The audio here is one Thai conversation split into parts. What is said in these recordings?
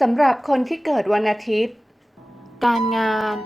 สำหรับคนที่เกิดวันอาทิตย์ การงาน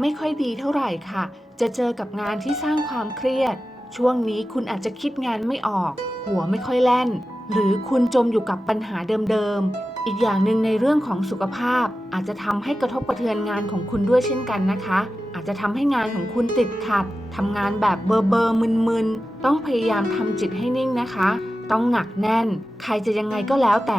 ไม่ค่อยดีเท่าไหร่ค่ะ จะเจอกับงานที่สร้างความเครียด ช่วงนี้คุณอาจจะคิดงานไม่ออก หัวไม่ค่อยแล่น หรือคุณจมอยู่กับปัญหาเดิมๆ อีกอย่างหนึ่งในเรื่องของสุขภาพ อาจจะทำให้กระทบกระเทือนงานของคุณด้วยเช่นกันนะคะ อาจจะทำให้งานของคุณติดขัดทำงานแบบเบอร์เบอร์มึนๆ ต้องพยายามทำจิตให้นิ่งนะคะ ต้องหนักแน่น ใครจะยังไงก็แล้วแต่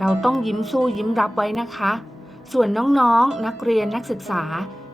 เราต้องยิ้มสู้ยิ้มรับไว้นะคะ ส่วนน้องๆนักเรียนนักศึกษา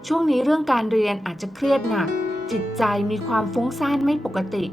ช่วงนี้เรื่องการเรียนอาจจะเครียดหนัก จิตใจมีความฟุ้งซ่านไม่ปกติ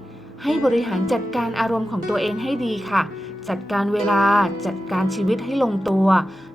ให้บริหารจัดการอารมณ์ของตัวเองให้ดีค่ะ จัดการเวลาจัดการชีวิตให้ลงตัว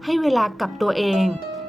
ให้เวลากับตัวเอง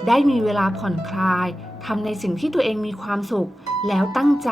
ได้มีเวลาผ่อนคลายทำในสิ่งที่ตัวเองมีความสุข แล้วตั้งใจ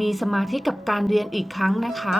มีสมาธิกับการเรียนอีกครั้งนะคะ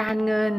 การเงิน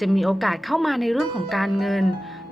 จะมีโอกาสเข้ามาในเรื่องของการเงิน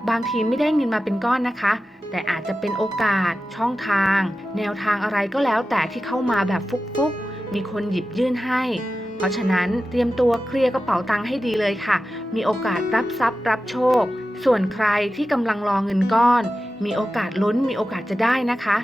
บางทีไม่ได้เงินมาเป็นก้อนนะคะ แต่อาจจะเป็นโอกาส ช่องทาง แนวทางอะไรก็แล้วแต่ที่เข้ามาแบบฟุกๆ มีคนหยิบยื่นให้ เพราะฉะนั้นเตรียมตัวเคลียร์กระเป๋าตังค์ให้ดีเลยค่ะ มีโอกาสรับทรัพย์รับโชค ส่วนใครที่กำลังรอเงินก้อน มีโอกาสล้นมีโอกาสจะได้นะคะ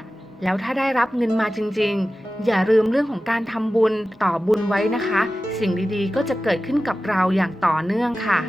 แล้วถ้าได้รับเงินมาจริง ๆ อย่าลืมเรื่องของการทำบุญต่อบุญไว้นะคะ สิ่งดีๆ ก็จะเกิดขึ้นกับเราอย่างต่อเนื่องค่ะ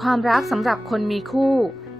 ความรักสำหรับคนมีคู่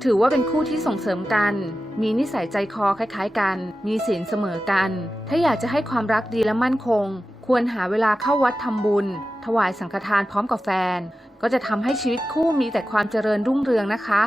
ถือว่าเป็นคู่ที่ส่งเสริมกัน มีนิสัยใจคอคล้ายๆ กัน มีศีลเสมอกัน ถ้าอยากจะให้ความรักดีและมั่นคง ควรหาเวลาเข้าวัดทำบุญ ถวายสังฆทานพร้อมกับแฟน ก็จะทำให้ชีวิตคู่มีแต่ความเจริญรุ่งเรืองนะคะ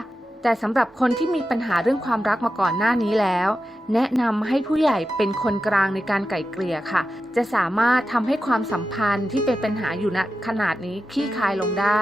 แต่สำหรับคนที่มีปัญหาเรื่องความรักมาก่อนหน้านี้แล้ว แนะนำให้ผู้ใหญ่เป็นคนกลางในการไก่เกลี่ยค่ะ จะสามารถทำให้ความสัมพันธ์ที่เป็นปัญหาอยู่ณขนาดนี้คลี่คลายลงได้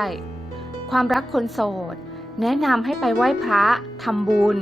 ความรักคนโสด แนะนำให้ไปไหว้พระทำบุญ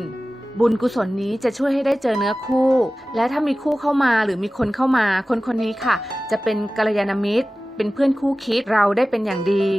บุญกุศลนี้จะช่วยให้ได้เจอเนื้อคู่ และถ้ามีคู่เข้ามาหรือมีคนเข้ามา คนคนนี้ค่ะ จะเป็นกัลยาณมิตร เป็นเพื่อนคู่คิดเราได้เป็นอย่างดี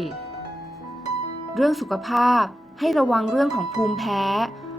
เรื่องสุขภาพ ให้ระวังเรื่องของภูมิแพ้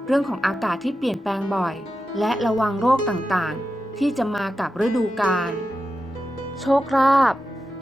เรื่องของอากาศที่เปลี่ยนแปลงบ่อย และระวังโรคต่างๆ ที่จะมากับฤดูกาลโชคลาภ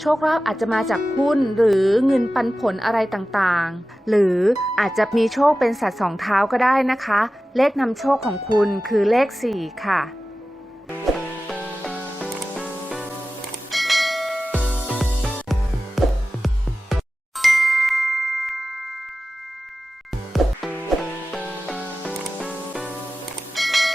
โชคลาภอาจจะมาจากหุ้นหรือเงินปันผลอะไรต่างๆ หรืออาจจะมีโชคเป็นสัตว์สองเท้าก็ได้นะคะ เลขนำโชคของคุณคือเลข 4 ค่ะ